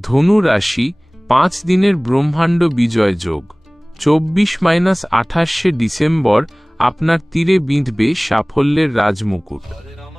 ধনু রাশি পাঁচ দিনের ব্রহ্মাণ্ড বিজয় যোগ। চব্বিশ মাইনাস আঠাশে ডিসেম্বর আপনার তীরে বিঁধবে সাফল্যের রাজমুকুট।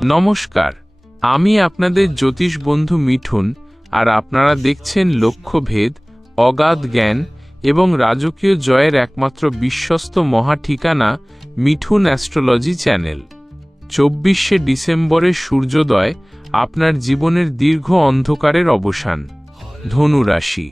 নমস্কার, আমি আপনাদের জ্যোতিষ বন্ধু মিঠুন আর আপনারা দেখছেন লক্ষ্যভেদ, অগাধ জ্ঞান এবং রাজকীয় জয়ের একমাত্র বিশ্বস্ত মহা ঠিকানা মিঠুন অ্যাস্ট্রোলজি চ্যানেল। চব্বিশে ডিসেম্বরের সূর্যোদয় আপনার জীবনের দীর্ঘ অন্ধকারের অবসান। ধনু রাশি।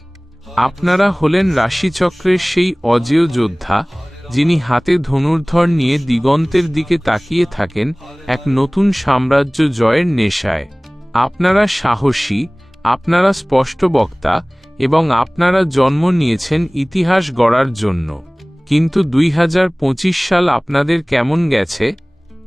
আপনারা হলেন রাশিচক্রের সেই অজেয় যোদ্ধা, যিনি হাতে ধনুর্ধর নিয়ে দিগন্তের দিকে তাকিয়ে থাকেন এক নতুন সাম্রাজ্য জয়ের নেশায়। আপনারা সাহসী, আপনারা স্পষ্ট বক্তা এবং আপনারা জন্ম নিয়েছেন ইতিহাস গড়ার জন্য। কিন্তু দুই হাজার পঁচিশ সাল আপনাদের কেমন গেছে?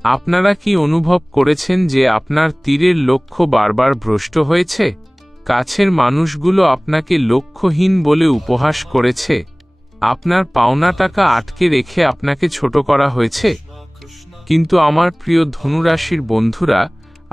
আপনারা কি অনুভব করেছেন যে আপনার তীরের লক্ষ্য বারবার ভ্রষ্ট হয়েছে? কাছের মানুষগুলো আপনাকে লক্ষ্যহীন বলে উপহাস করেছে। আপনার পাওনা টাকা আটকে রেখে আপনাকে ছোট করা হয়েছে। কিন্তু আমার প্রিয় ধনুরাশির বন্ধুরা,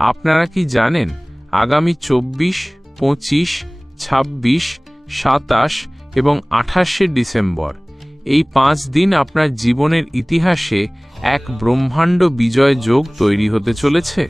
আপনারা কি জানেন, আগামী চব্বিশ, পঁচিশ, ছাব্বিশ, সাতাশ এবং আঠাশে ডিসেম্বর, এই পাঁচ দিন আপনার জীবনের ইতিহাসে এক ব্রহ্মাণ্ড বিজয় যোগ তৈরি হতে চলেছে।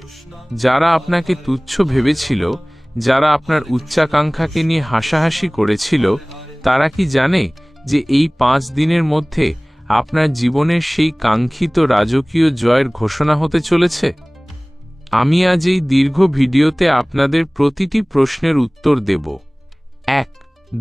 যারা আপনাকে তুচ্ছ ভেবেছিল যারা আপনার উচ্চাকাঙ্ক্ষাকে নিয়ে হাসাহাসি করেছিল, তারা কি জানে যে এই পাঁচ দিনের মধ্যে আপনার জীবনের সেই কাঙ্ক্ষিত রাজকীয় জয়ের ঘোষণা হতে চলেছে? আমি আজ এই দীর্ঘ ভিডিওতে আপনাদের প্রতিটি প্রশ্নের উত্তর দেব। এক,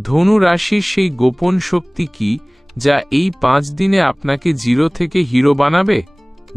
ধনু রাশির সেই গোপন শক্তি কি যা এই পাঁচ দিনে আপনাকে জিরো থেকে হিরো বানাবে?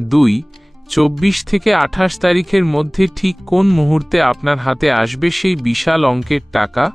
দুই চব্বিশ থেকে আঠাশ তারিখের মধ্যে ঠিক কোন মুহূর্তে আপনার হাতে আসবে সেই বিশাল অঙ্কের টাকা?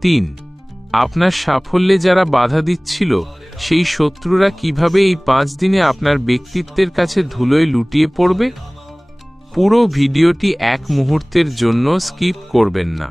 তিন। আপনার সাফল্যে যারা বাধা দিচ্ছিল, সেই শত্রুরা কীভাবে এই পাঁচ দিনে আপনার ব্যক্তিত্বের কাছে ধুলোয় লুটিয়ে পড়বে? পুরো ভিডিওটি এক মুহূর্তের জন্য স্কিপ করবেন না।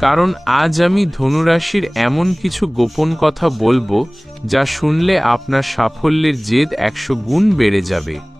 কারণ আজ আমি ধনুরাশির এমন কিছু গোপন কথা বলব, যা শুনলে আপনার সাফল্যের জেদ একশো গুণ বেড়ে যাবে।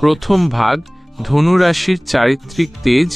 প্রথম ভাগ ধনুরাশির চারিত্রিক তেজ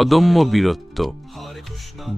অদম্য বীরত্ব।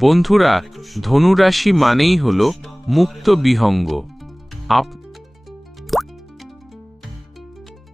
বন্ধুরা, ধনুরাশি মানেই হল মুক্ত বিহঙ্গ।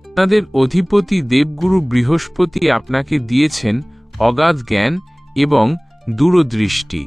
আপনাদের অধিপতি দেবগুরু বৃহস্পতি আপনাকে দিয়েছেন অগাধ জ্ঞান এবং দূরদৃষ্টি।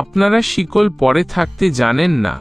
আপনারা শিকল পরে থাকতে জানেন না,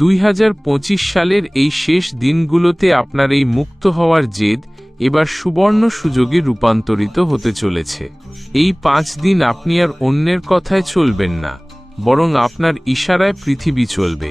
দুই হাজার পঁচিশ সালের এই শেষ দিনগুলোতে আপনার এই মুক্ত হওয়ার জেদ এবার সুবর্ণ সুযোগে রূপান্তরিত হতে চলেছে। এই পাঁচ দিন আপনি আর অন্যের কথায় চলবেন না, বরং আপনার ইশারায় পৃথিবী চলবে।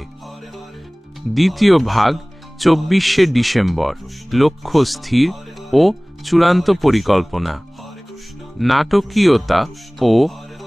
দ্বিতীয় ভাগ, চব্বিশে ডিসেম্বর, লক্ষ্য স্থির ও চূড়ান্ত পরিকল্পনা। নাটকীয়তা ও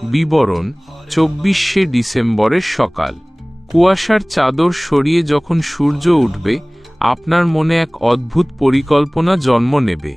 বিবরণ, চব্বিশে ডিসেম্বরের সকাল। কুয়াশার চাদর সরিয়ে যখন সূর্য উঠবে আপনার মনে এক অদ্ভুত পরিকল্পনা জন্ম নেবে।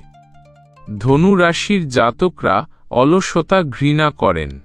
ধনু রাশির জাতকরা অলসতা ঘৃণা করেন।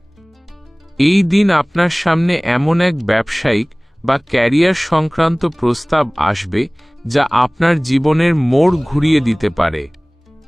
এই দিন আপনার সামনে এমন এক ব্যবসায়িক বা ক্যারিয়ার সংক্রান্ত প্রস্তাব আসবে যা আপনার জীবনের মোড় ঘুরিয়ে দিতে পারে।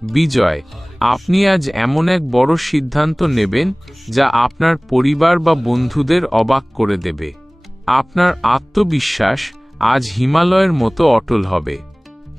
বিজয়, আপনি আজ এমন এক বড় সিদ্ধান্ত নেবেন যা আপনার পরিবার বা বন্ধুদের অবাক করে দেবে। আপনার আত্মবিশ্বাস আজ হিমালয়ের মতো অটল হবে।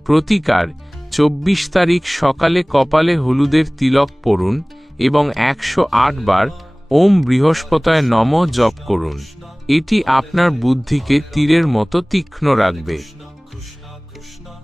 প্রতিকার, চব্বিশ তারিখ সকালে কপালে হলুদের তিলক পড়ুন এবং একশো আট বার ওম বৃহস্পতায় নম জপ করুন। এটি আপনার বুদ্ধিকে তীরের মতো তীক্ষ্ণ রাখবে।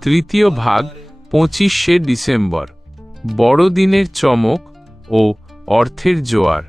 তৃতীয় ভাগ, পঁচিশে ডিসেম্বর। বড়দিনের চমক ও অর্থের জোয়ার।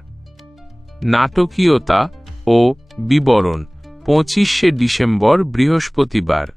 নাটকীয়তা ও বিবরণ। পঁচিশে ডিসেম্বর বৃহস্পতিবার।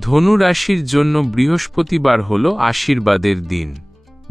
ধনু রাশির জন্য বৃহস্পতিবার হল আশীর্বাদের দিন।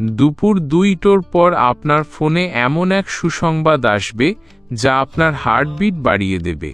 দুপুর দুইটোর পর আপনার ফোনে এমন এক সুসংবাদ আসবে, যা আপনার হার্টবিট বাড়িয়ে দেবে।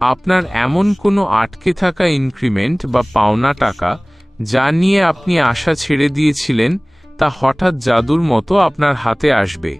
আপনার এমন কোনো আটকে থাকা ইনক্রিমেন্ট বা পাওনা টাকা, যা নিয়ে আপনি আশা ছেড়ে দিয়েছিলেন, তা হঠাৎ জাদুর মতো আপনার হাতে আসবে।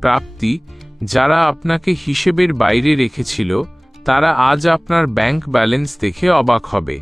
প্রাপ্তি, যারা আপনাকে হিসেবের বাইরে রেখেছিল তারা আজ আপনার ব্যাংক ব্যালেন্স দেখে অবাক হবে।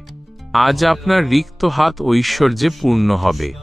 আজ আপনার রিক্ত হাত ঐশ্বর্যে পূর্ণ হবে।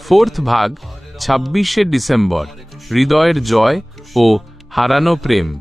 ফোর্থ ভাগ, ছাব্বিশে ডিসেম্বর, হৃদয়ের জয় ও হারানো প্রেম।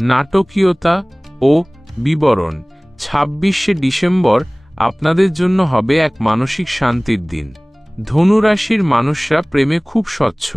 নাটকীয়তা ও বিবরণ, ছাব্বিশে ডিসেম্বর আপনাদের জন্য হবে এক মানসিক শান্তির দিন। ধনুরাশির মানুষরা প্রেমে খুব স্বচ্ছ।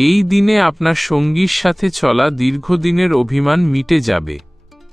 এই দিনে আপনার সঙ্গীর সাথে চলা দীর্ঘদিনের অভিমান মিটে যাবে।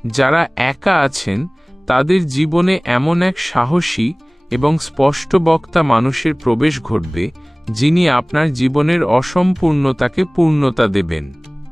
যারা একা আছেন, তাদের জীবনে এমন এক সাহসী এবং স্পষ্ট বক্তা মানুষের প্রবেশ ঘটবে, যিনি আপনার জীবনের অসম্পূর্ণতাকে পূর্ণতা দেবেন।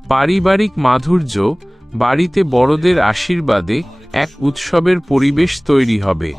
পারিবারিক মাধুর্য, বাড়িতে বড়দের আশীর্বাদে এক উৎসবের পরিবেশ তৈরি হবে।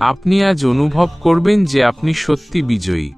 আপনি আজ অনুভব করবেন যে আপনি সত্যি বিজয়ী।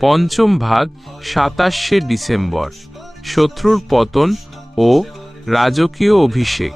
পঞ্চম ভাগ, সাতাশে ডিসেম্বর। শত্রুর পতন ও রাজকীয় অভিষেক।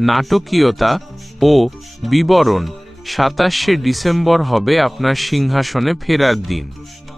নাটকীয়তা ও বিবরণ, সাতাশে ডিসেম্বর হবে আপনার সিংহাসনে ফেরার দিন।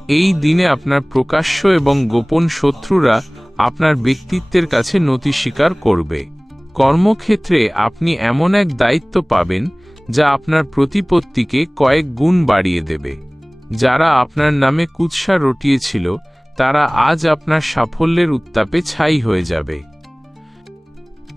এই দিনে আপনার প্রকাশ্য এবং গোপন শত্রুরা আপনার ব্যক্তিত্বের কাছে নতি স্বীকার করবে। কর্মক্ষেত্রে আপনি এমন এক দায়িত্ব পাবেন, যা আপনার প্রতিপত্তিকে কয়েক গুণ বাড়িয়ে দেবে। যারা আপনার নামে কুৎসা রটিয়েছিল, তারা আজ আপনার সাফল্যের উত্তাপে ছাই হয়ে যাবে।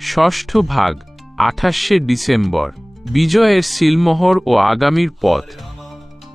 ষষ্ঠ ভাগ, আঠাশে ডিসেম্বর, বিজয়ের সিলমোহর ও আগামীর পথ।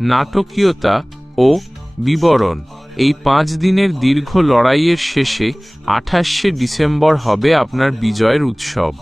নাটকীয়তা ও বিবরণ, এই পাঁচ দিনের দীর্ঘ লড়াইয়ের শেষে আঠাশে ডিসেম্বর হবে আপনার বিজয়ের উৎসব।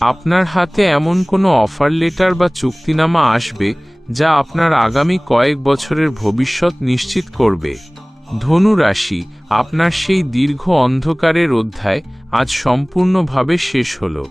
আপনার হাতে এমন কোনো অফার লেটার বা চুক্তিনামা আসবে যা আপনার আগামী কয়েক বছরের ভবিষ্যৎ নিশ্চিত করবে। ধনু রাশি, আপনার সেই দীর্ঘ অন্ধকারের অধ্যায় আজ সম্পূর্ণভাবে শেষ হল।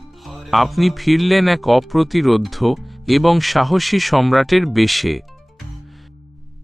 আপনি ফিরলেন এক অপ্রতিরোধ্য এবং সাহসী সম্রাটের বেশে।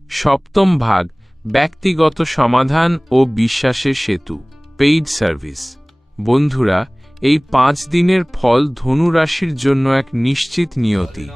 সপ্তম ভাগ, ব্যক্তিগত সমাধান ও বিশ্বাসের সেতু পেইড সার্ভিস বন্ধুরা, এই পাঁচ দিনের ফল ধনু রাশির জন্য এক নিশ্চিত নিয়তি।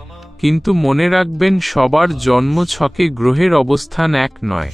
কিন্তু মনে রাখবেন, সবার জন্ম ছকে গ্রহের অবস্থান এক নয়।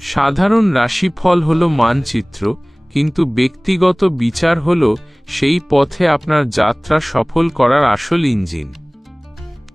সাধারণ রাশিফল হল মানচিত্র, কিন্তু ব্যক্তিগত বিচার হল সেই পথে আপনার যাত্রা সফল করার আসল ইঞ্জিন।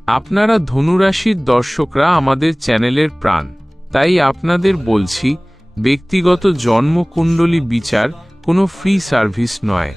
আপনারা ধনুরাশির দর্শকরা আমাদের চ্যানেলের প্রাণ। তাই আপনাদের বলছি, ব্যক্তিগত জন্মকুণ্ডলী বিচার কোনো ফ্রি সার্ভিস নয়।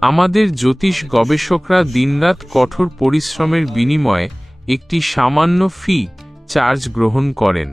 আমাদের জ্যোতিষ গবেষকরা দিনরাত কঠোর পরিশ্রমের বিনিময়ে একটি সামান্য ফি চার্জ গ্রহণ করেন।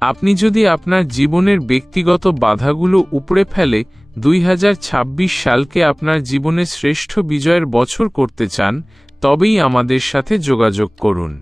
আপনি যদি আপনার জীবনের ব্যক্তিগত বাধাগুলো উপড়ে ফেলে দুই হাজার ছাব্বিশ সালকে আপনার জীবনে শ্রেষ্ঠ বিজয়ের বছর করতে চান, তবেই আমাদের সাথে যোগাযোগ করুন।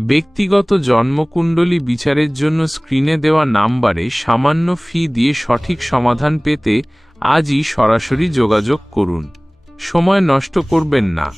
ব্যক্তিগত জন্মকুণ্ডলী বিচারের জন্য স্ক্রিনে দেওয়া নাম্বারে সামান্য ফি দিয়ে সঠিক সমাধান পেতে আজই সরাসরি যোগাযোগ করুন। সময় নষ্ট করবেন না।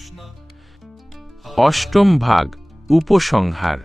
অষ্টম ভাগ উপসংহার।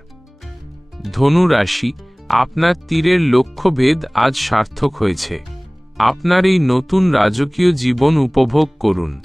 ধনুরাশি, আপনার তীরের লক্ষ্যভেদ আজ সার্থক হয়েছে। আপনার এই নতুন রাজকীয় জীবন উপভোগ করুন।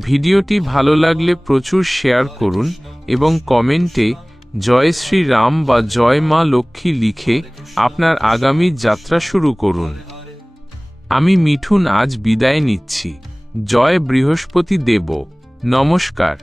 ভিডিওটি ভালো লাগলে প্রচুর শেয়ার করুন এবং কমেন্টে জয় শ্রী রাম বা জয় মা লক্ষ্মী লিখে আপনার আগামী যাত্রা শুরু করুন। আমি মিঠুন আজ বিদায় নিচ্ছি। জয় বৃহস্পতি দেব। নমস্কার।